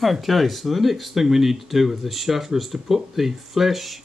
Okay, so the next thing we need to do with the shutter is to put the flash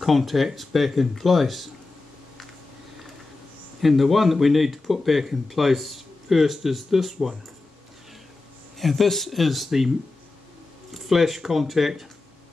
contacts back in place. And the one that we need to put back in place first is this one. Now this is the flash contact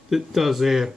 that does our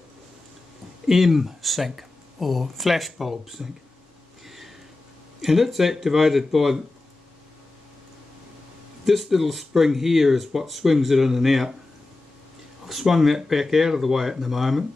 M sync or flash bulb sync. And it's activated by this little spring here is what swings it in and out. I've swung that back out of the way at the moment.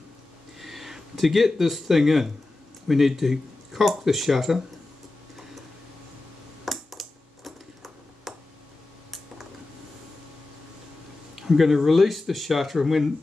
To get this thing in, we need to cock the shutter. I'm going to release the shutter and when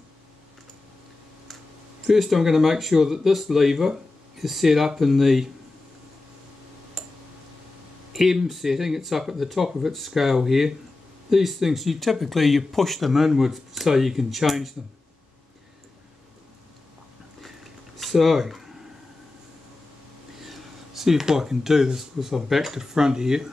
first I'm going to make sure that this lever is set up in the M setting, it's up at the top of its scale here. These things, you typically you push them inwards so you can change them. So, see if I can do this because I'm back to front here.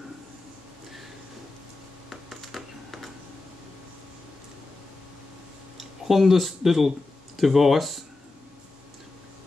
On this little device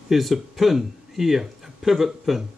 there's a pin here, a pivot pin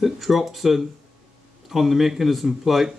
that drops in on the mechanism plate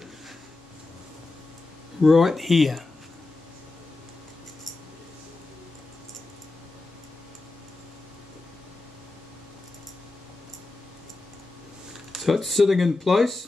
right here. So it's sitting in place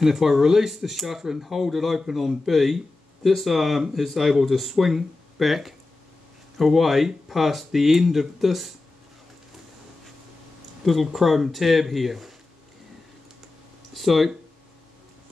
and if I release the shutter and hold it open on B this arm is able to swing back away past the end of this little chrome tab here. So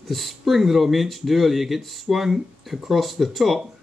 the spring that I mentioned earlier gets swung across the top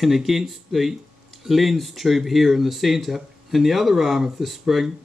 and against the lens tube here in the centre and the other arm of the spring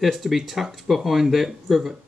has to be tucked behind that rivet.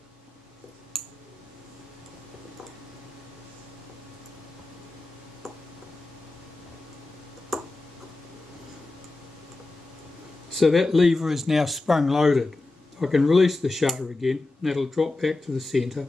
So that lever is now sprung loaded. I can release the shutter again and that'll drop back to the centre.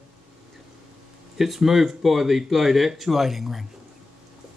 It's moved by the blade actuating ring.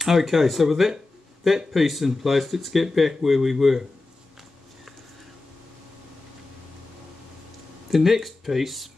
Okay, so with that, that piece in place, let's get back where we were. The next piece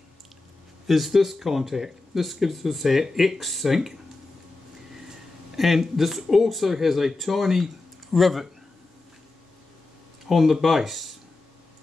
is this contact. This gives us our X sync and this also has a tiny rivet on the base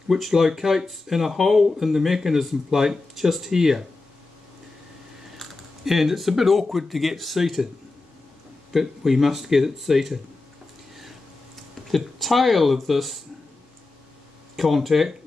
which locates in a hole in the mechanism plate just here and it's a bit awkward to get seated but we must get it seated. The tail of this contact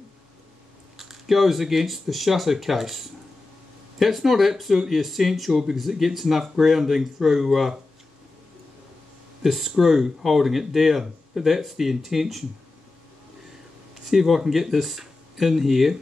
goes against the shutter case. That's not absolutely essential because it gets enough grounding through uh, the screw holding it down but that's the intention see if I can get this in here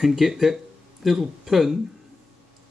and get that little pin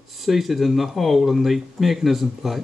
seated in the hole in the mechanism plate.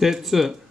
That's it.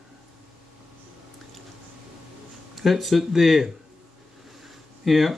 That's it there. Now,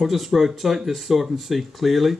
I'll just rotate this so I can see clearly.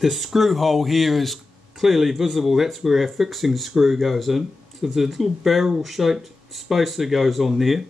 The screw hole here is clearly visible, that's where our fixing screw goes in. So the little barrel shaped spacer goes on there.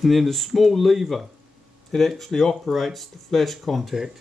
And then a small lever it actually operates the flash contact.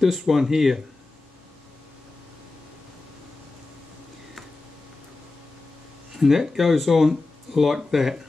This one here. And that goes on like that.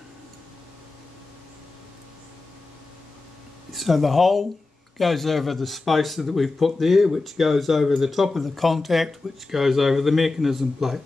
So the hole goes over the spacer that we've put there, which goes over the top of the contact, which goes over the mechanism plate.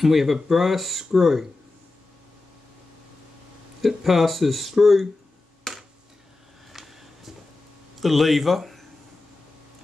And we have a brass screw it passes through the lever,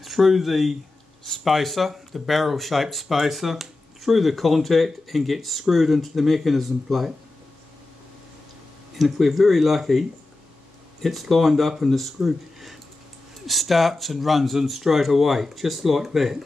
through the spacer, the barrel shaped spacer, through the contact and gets screwed into the mechanism plate. And if we're very lucky, it's lined up and the screw starts and runs in straight away, just like that.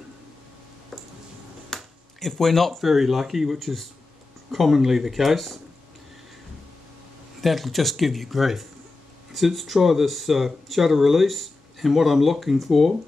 If we're not very lucky, which is commonly the case, that'll just give you grief. So let's try this uh, shutter release. And what I'm looking for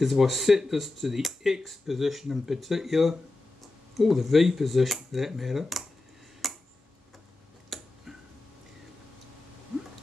is if I set this to the X position in particular or the V position for that matter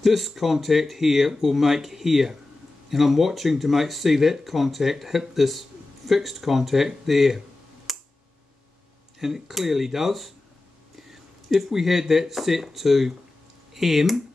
this contact here will make here. And I'm watching to make see that contact hit this fixed contact there. And it clearly does. If we had that set to M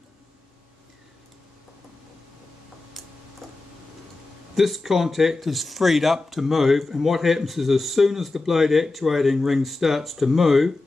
this contact is freed up to move and what happens is as soon as the blade actuating ring starts to move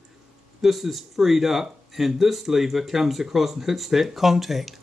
this is freed up and this lever comes across and hits that contact.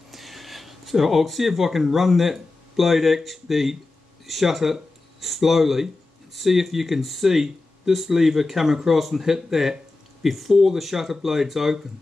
So I'll see if I can run that blade act the shutter slowly see if you can see this lever come across and hit that before the shutter blades open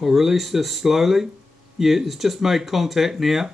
I'll release this slowly yeah it's just made contact now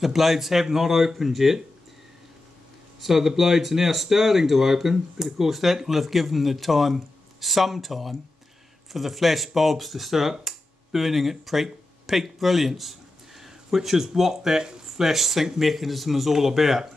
the blades have not opened yet. So the blades are now starting to open, but of course that will have given the time, some time, for the flash bulbs to start burning at peak brilliance, which is what that flash sync mechanism is all about.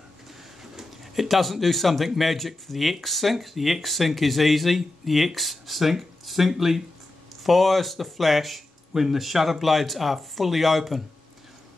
It doesn't do something magic for the X sync. The X sync is easy. The X sync simply fires the flash when the shutter blades are fully open.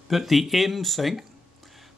But the M sync,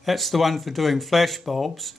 that's the one for doing flash bulbs,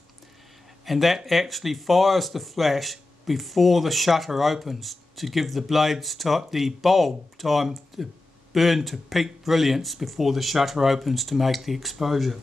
and that actually fires the flash before the shutter opens to give the blades the bulb time to burn to peak brilliance before the shutter opens to make the exposure.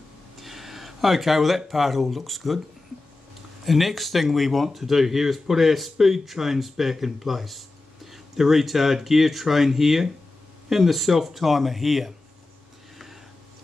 Okay, well that part all looks good. The next thing we want to do here is put our speed trains back in place. The retard gear train here and the self timer here.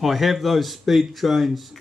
I have those speed trains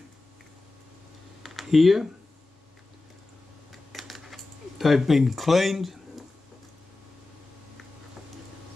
here. They've been cleaned,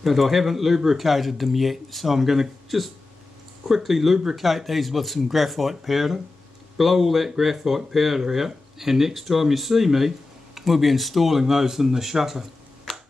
but I haven't lubricated them yet. So I'm going to just quickly lubricate these with some graphite powder, blow all that graphite powder out, and next time you see me, we'll be installing those in the shutter.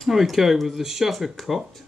Okay, with the shutter cocked,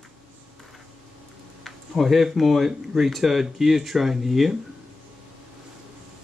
I have my retard gear train here.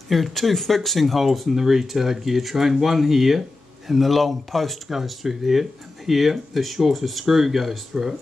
There are two fixing holes in the retard gear train, one here and the long post goes through there. Here the shorter screw goes through it.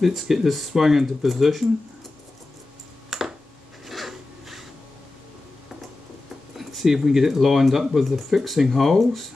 Let's get this swung into position. See if we can get it lined up with the fixing holes.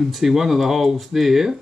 And see one of the holes there.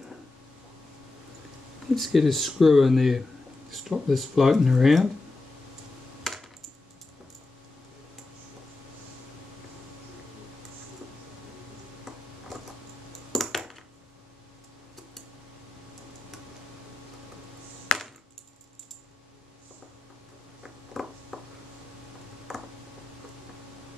Let's get a screw in there. Stop this floating around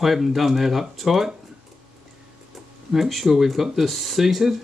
I haven't done that up tight. Make sure we've got this seated.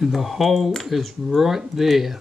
And the hole is right there.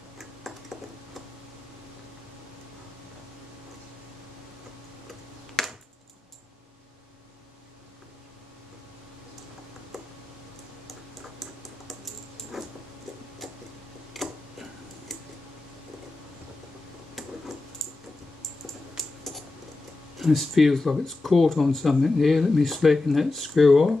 This feels like it's caught on something there. Let me slacken that screw off.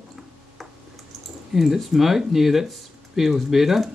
And it's mate, yeah that feels better.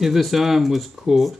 Yeah, this arm was caught.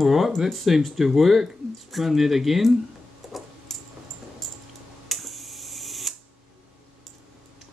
Alright, that seems to work. Let's run that again.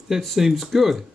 that seems good.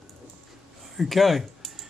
Okay,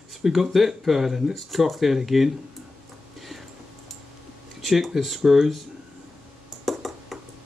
so we got that part in. Let's cock that again. Check the screws.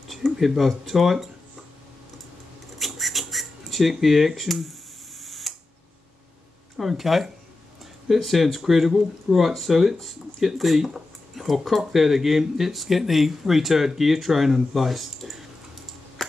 Check they're both tight. Check the action. Okay, that sounds credible. Right, so let's get the, I'll cock that again. Let's get the retard gear train in place.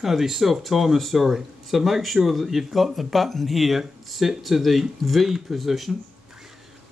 Oh, the self-timer, sorry. So make sure that you've got the button here set to the V position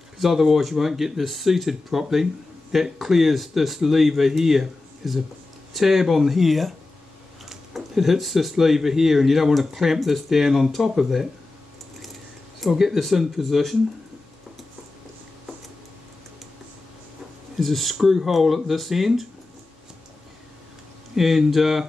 because otherwise you won't get this seated properly. That clears this lever here. There's a tab on here. It hits this lever here and you don't want to clamp this down on top of that. So I'll get this in position. There's a screw hole at this end. And uh,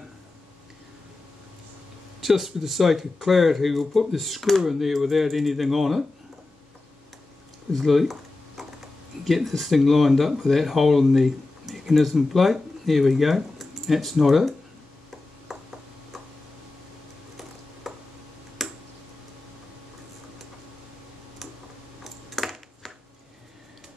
just for the sake of clarity we'll put this screw in there without anything on it. Because like get this thing lined up with that hole in the mechanism plate. There we go. That's not it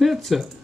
That's it.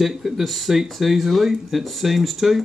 Check that this seats easily, it seems to.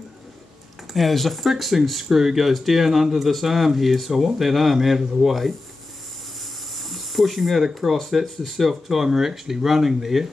Now there's a fixing screw goes down under this arm here, so I want that arm out of the way. Just pushing that across, that's the self-timer actually running there.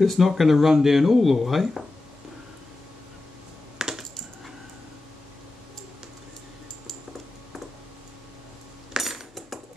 It's not going to run down all the way.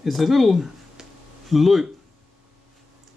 There's a little loop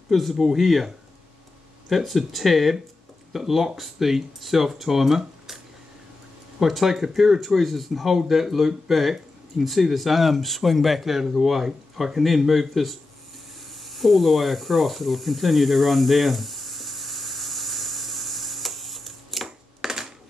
visible here. That's a tab that locks the self timer. If I take a pair of tweezers and hold that loop back, you can see this arm swing back out of the way. I can then move this all the way across, it'll continue to run down.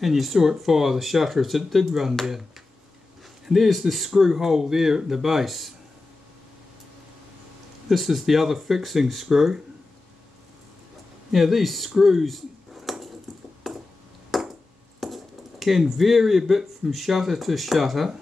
And you saw it fire the shutter as it did run down. And there's the screw hole there at the base. This is the other fixing screw. Now these screws can vary a bit from shutter to shutter.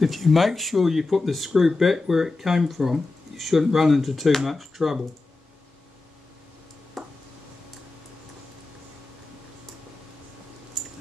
If you make sure you put the screw back where it came from, you shouldn't run into too much trouble.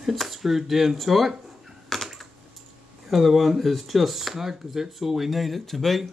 It's screwed down tight. The other one is just snug because that's all we need it to be.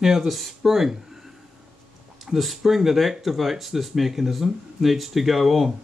Now the spring, the spring that activates this mechanism needs to go on.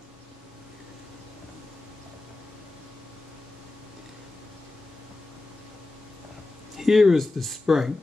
Here is the spring.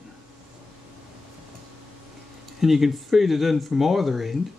And you can feed it in from either end.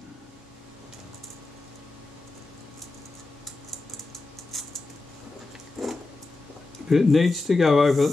But it needs to go over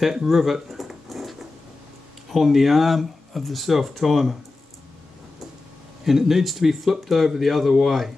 that rivet on the arm of the self timer and it needs to be flipped over the other way.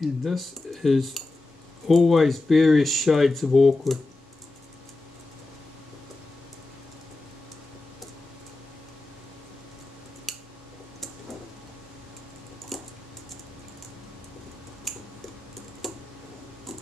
And this is always various shades of awkward.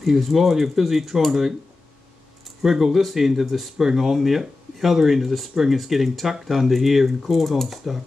because while you're busy trying to wriggle this end of the spring on, the, the other end of the spring is getting tucked under here and caught on stuff.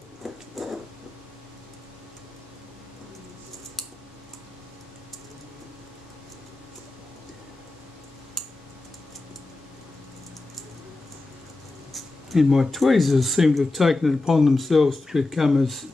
And my tweezers seem to have taken it upon themselves to become as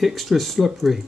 extra slippery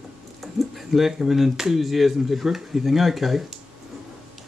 and lack of an enthusiasm to grip anything. Okay,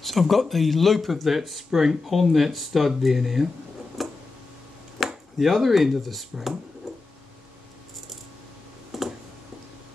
so I've got the loop of that spring on that stud there now. The other end of the spring,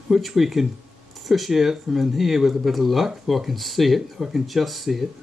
which we can fish out from in here with a bit of luck, if I can see it, if I can just see it.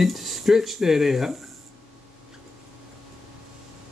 then to stretch that out.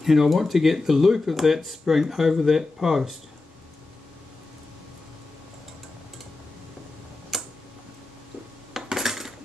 And I want to get the loop of that spring over that post.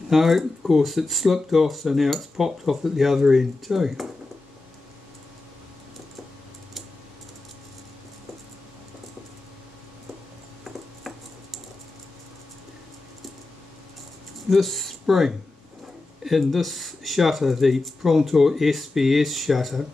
No of course it slipped off so now it's popped off at the other end too. This spring in this shutter, the Prontor SBS shutter,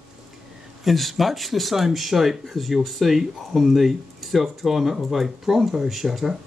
is much the same shape as you'll see on the self-timer of a Pronto shutter,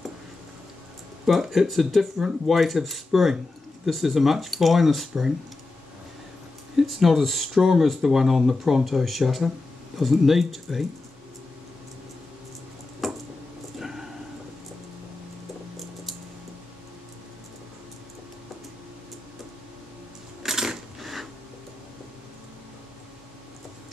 but it's a different weight of spring. This is a much finer spring. It's not as strong as the one on the Pronto shutter, doesn't need to be.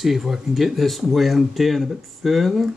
See if I can get this wound down a bit further.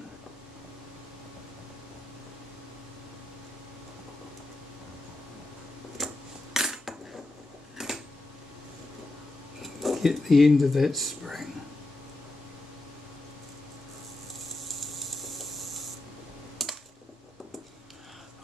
Get the end of that spring.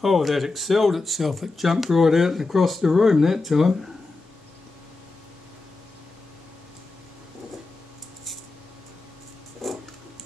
Oh, that excelled itself. It jumped right out and across the room that time.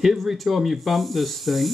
Every time you bump this thing,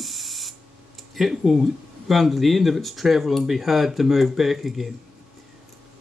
it will run to the end of its travel and be hard to move back again.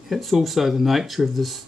That's also the nature of this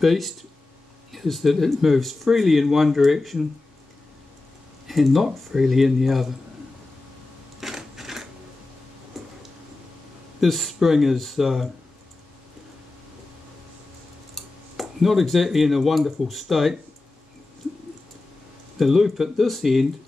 beast, is that it moves freely in one direction and not freely in the other. This spring is uh, not exactly in a wonderful state the loop at this end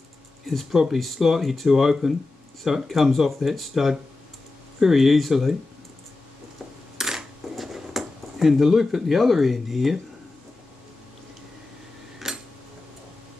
is probably slightly too open so it comes off that stud very easily and the loop at the other end here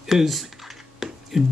is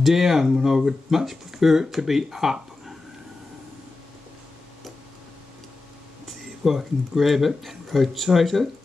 down when I would much prefer it to be up. See if I can grab it and rotate it.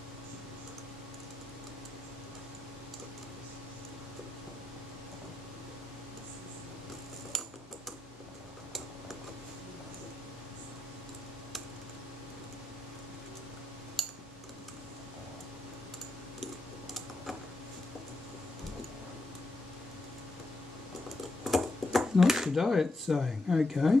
Not today, it's saying. Okay.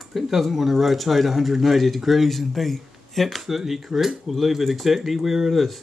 If it doesn't want to rotate 180 degrees and be absolutely correct, we'll leave it exactly where it is.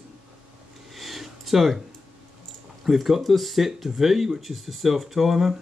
So, we've got this set to V, which is the self-timer.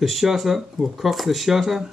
The shutter, we'll cock the shutter.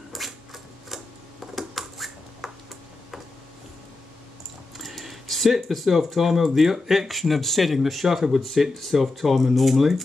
Set the self-timer, the action of setting the shutter would set the self-timer normally.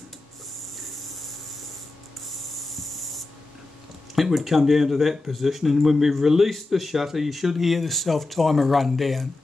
Would come down to that position and when we release the shutter you should hear the self timer run down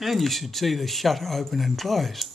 and you should see the shutter open and close.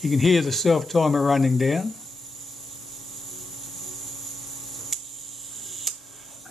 You can hear the self timer running down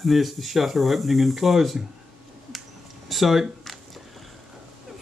and there's the shutter opening and closing. So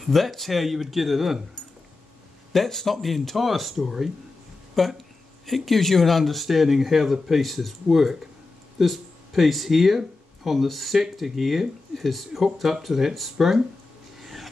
that's how you would get it in. That's not the entire story but it gives you an understanding how the pieces work. This piece here on the sector gear is hooked up to that spring.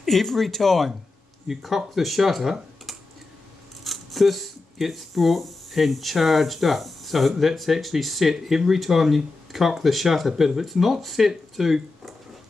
Every time you cock the shutter, this gets brought and charged up. So that's actually set every time you cock the shutter. But if it's not set to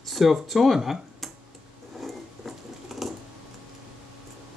self-timer,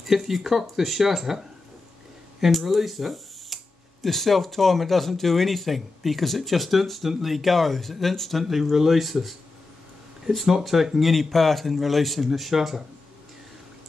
if you cock the shutter and release it, the self timer doesn't do anything because it just instantly goes, it instantly releases. It's not taking any part in releasing the shutter.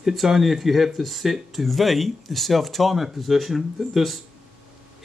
It's only if you have this set to V, the self timer position, that this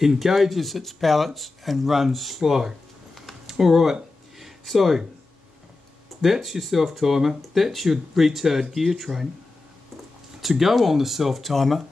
engages its pallets and runs slow. Alright, so that's your self timer, that's your retard gear train. To go on the self timer,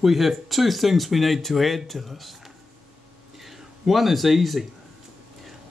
we have two things we need to add to this. One is easy.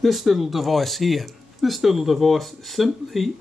This little device here, this little device simply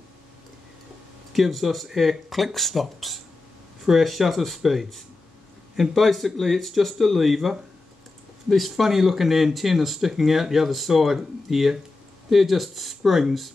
gives us our click stops for our shutter speeds. And basically it's just a lever, these funny looking antennas sticking out the other side here, they're just springs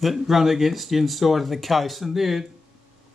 that run against the inside of the case and they're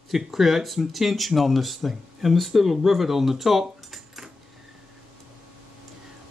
to create some tension on this thing. And this little rivet on the top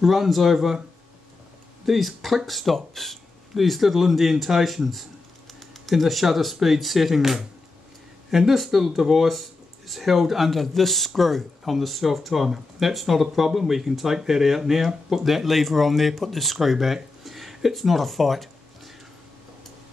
runs over these click stops, these little indentations in the shutter speed setting ring. And this little device is held under this screw on the self timer. That's not a problem, we can take that out now, put that lever on there, put the screw back. It's not a fight.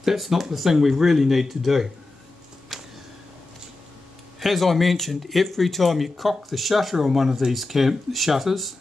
That's not the thing we really need to do. As I mentioned, every time you cock the shutter on one of these camp shutters,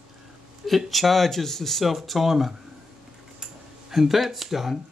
it charges the self timer. And that's done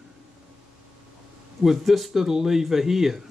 with this little lever here.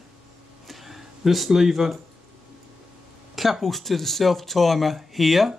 This lever couples to the self timer here,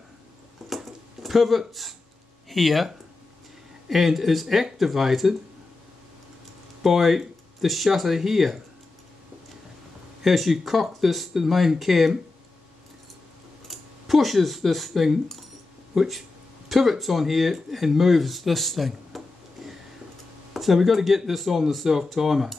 pivots here, and is activated by the shutter here. As you cock this, the main cam pushes this thing which pivots on here and moves this thing. So we've got to get this on the self timer.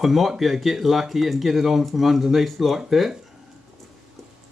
I might be able to get lucky and get it on from underneath like that.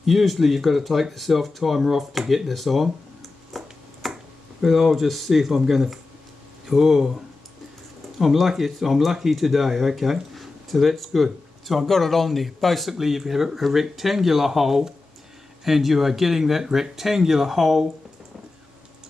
Usually you've got to take the self timer off to get this on. But I'll just see if I'm going to... Oh, I'm lucky. I'm lucky today, okay. So that's good. So I've got it on there. Basically you have a rectangular hole and you are getting that rectangular hole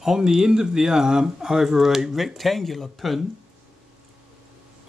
on the end of the arm over a rectangular pin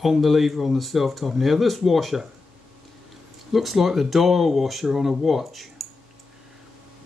on the lever on the self top. Now this washer looks like the dial washer on a watch.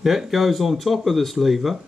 That goes on top of this lever,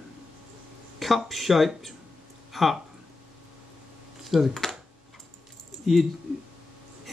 cup shaped up. So you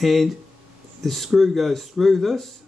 and the screw goes through this.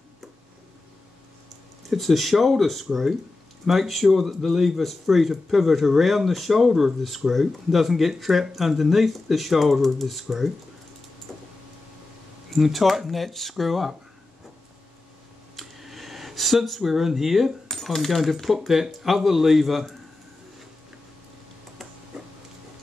It's a shoulder screw Make sure that the lever is free to pivot around the shoulder of the screw and doesn't get trapped underneath the shoulder of the screw. And tighten that screw up. Since we're in here, I'm going to put that other lever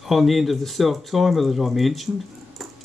on the end of the self timer that I mentioned,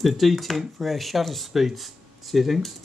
the detent for our shutter speeds settings.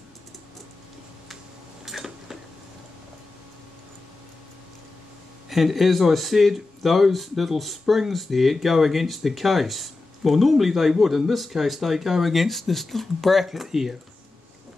And as I said, those little springs there go against the case. Well, normally they would. In this case, they go against this little bracket here.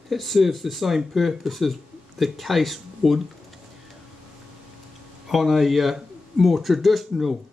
It serves the same purpose as the case would on a uh, more traditional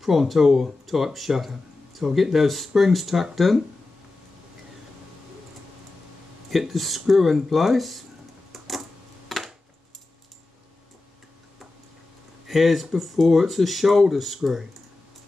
Prontor type shutter. So I'll get those springs tucked in, get the screw in place, As before, it's a shoulder screw.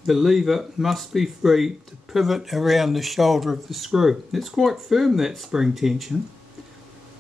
The lever must be free to pivot around the shoulder of the screw. It's quite firm, that spring tension.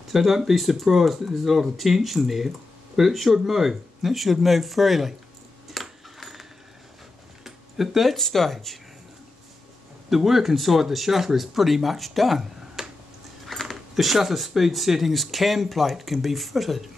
So don't be surprised that there's a lot of tension there, but it should move. It should move freely. At that stage, the work inside the shutter is pretty much done. The shutter speed settings cam plate can be fitted.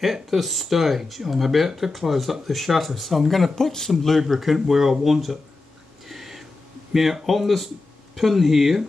At this stage, I'm about to close up the shutter, so I'm going to put some lubricant where I want it. Now, on this pin here,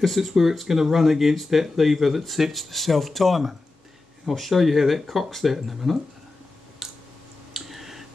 this is where it's going to run against that lever that sets the self-timer. I'll show you how that cocks that in a minute.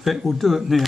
That will do it now.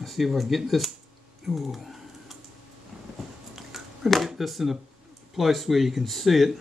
Let's see if I can get this. Ooh. This in a place where you can see it.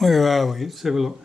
Where are we? Let's have a look.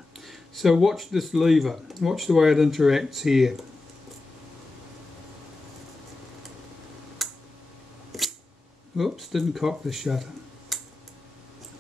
So watch this lever. Watch the way it interacts here. Oops, didn't cock the shutter.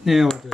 Now I do.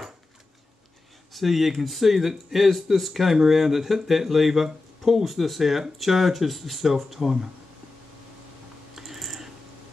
See, you can see that as this came around, it hit that lever, pulls this out, charges the self timer.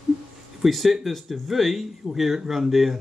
If we set this to V, you'll hear it run down.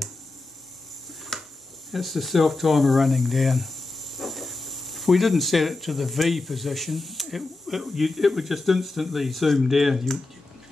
That's the self timer running down. if we didn't set it to the V position, it, it, you, it would just instantly zoom down. You,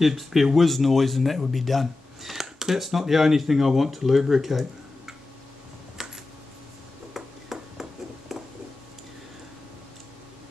it'd be a whiz noise and that would be done. That's not the only thing I want to lubricate.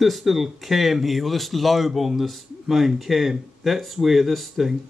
This little cam here, or this lobe on this main cam, that's where this thing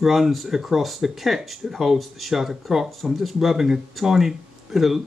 runs across the catch that holds the shutter cock. So I'm just rubbing a tiny bit of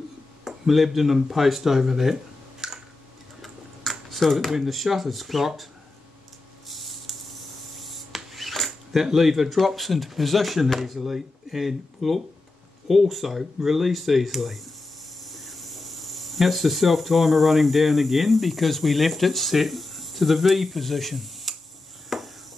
molybdenum paste over that so that when the shutter's cocked that lever drops into position easily and will also release easily. That's the self timer running down again because we left it set to the V position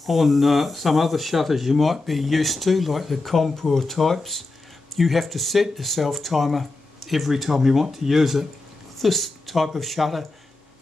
on uh, some other shutters you might be used to, like the Compur types, you have to set the self timer every time you want to use it. With this type of shutter,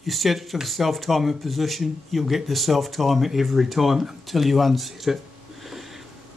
you set it to the self timer position, you'll get the self timer every time until you unset it,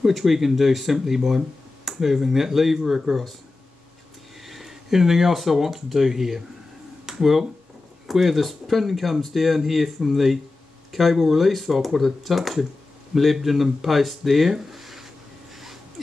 which we can do simply by moving that lever across. Anything else I want to do here? Well, where this pin comes down here from the cable release, I'll put a touch of molybdenum paste there.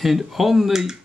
And on the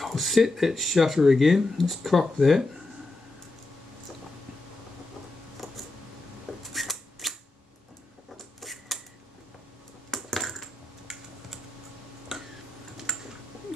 I'll set that shutter again. Let's cock that.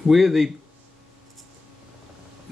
Where the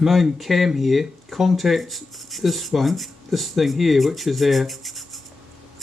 main cam here contacts this one this thing here which is our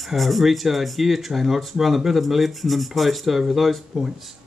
uh, retard gear train, I'll just run a bit of molybdenum paste over those points.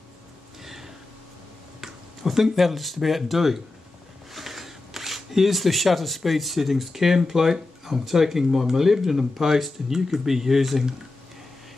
I think that'll just about do. Here's the shutter speed settings cam plate. I'm taking my molybdenum paste and you could be using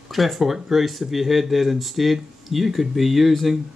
graphite grease if you had that instead. You could be using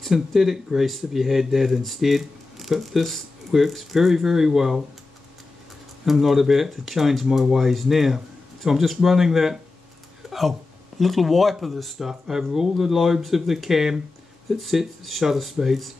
synthetic grease if you had that instead. But this works very very well. I'm not about to change my ways now. So I'm just running that oh, little wipe of the stuff over all the lobes of the cam that sets the shutter speeds,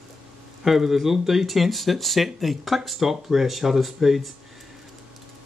over the little detents that set the click stop for our shutter speeds,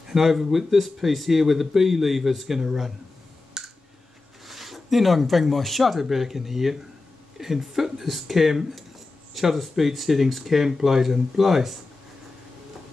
and over with this piece here where the B lever is going to run. Then I can bring my shutter back in here and fit this cam shutter speed settings cam plate in place.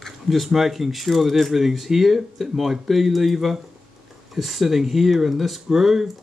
I'm just making sure that everything's here, that my B lever is sitting here in this groove.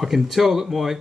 I can tell that my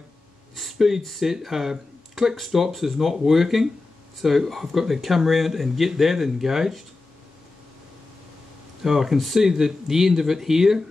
speed set uh, click stops is not working so I've got to come around and get that engaged. So I can see the, the end of it here.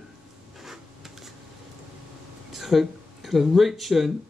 So got to reach in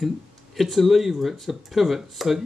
and it's a lever, it's a pivot so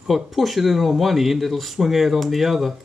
if I push it in on one end it'll swing out on the other.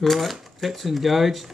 Right, that's engaged.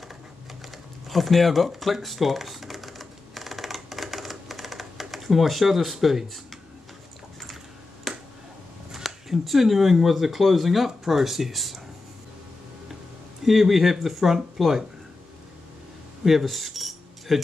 I've now got click stops for my shutter speeds. Continuing with the closing up process. Here we have the front plate. We have a, a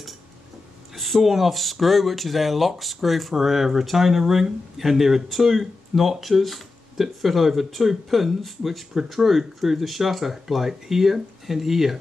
sawn off screw which is our lock screw for our retainer ring and there are two notches that fit over two pins which protrude through the shutter plate here and here.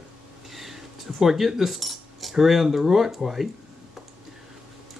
So if I get this around the right way,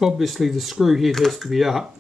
obviously the screw head has to be up.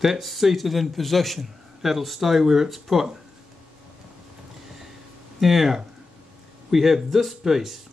That's seated in position. That'll stay where it's put. Now, we have this piece.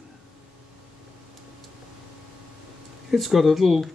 It's got a little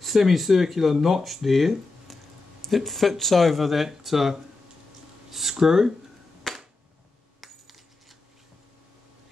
semicircular notch there it fits over that uh, screw.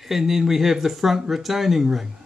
And then we have the front retaining ring.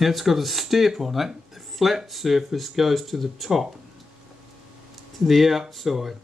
Now it's got a step on it. The flat surface goes to the top to the outside.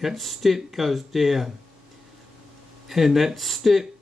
That step goes down. And that step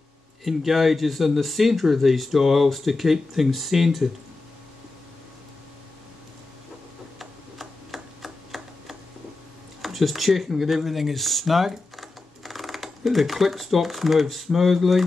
engages in the centre of these dials to keep things centred. Just checking that everything is snug that the click stops move smoothly.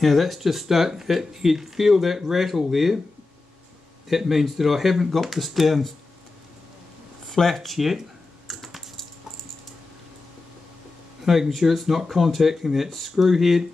Now that's just start that you feel that rattle there. That means that I haven't got this down flat yet. Making sure it's not contacting that screw head,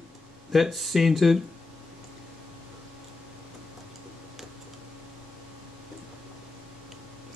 that's centered.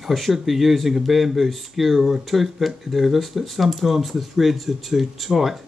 I should be using a bamboo skewer or a toothpick to do this, but sometimes the threads are too tight.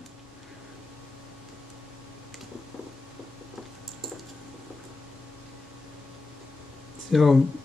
So I'm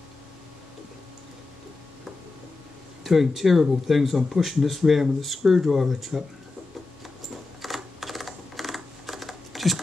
doing terrible things. I'm pushing this round with a screwdriver tip.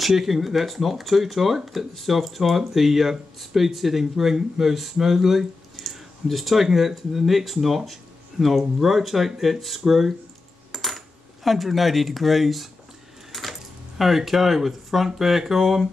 Checking that that's not too tight, that the self tight, the uh, speed setting ring moves smoothly. I'm just taking that to the next notch and I'll rotate that screw 180 degrees. Okay, with the front back on,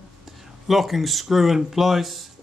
locking screw in place.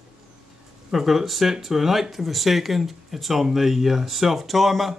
I've got it set to an eighth of a second. It's on the uh, self timer.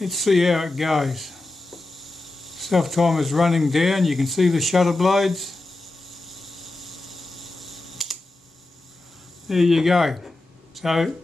Let's see how it goes. Self timer's running down. You can see the shutter blades. There you go. So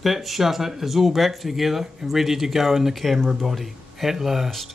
that shutter is all back together and ready to go in the camera body at last.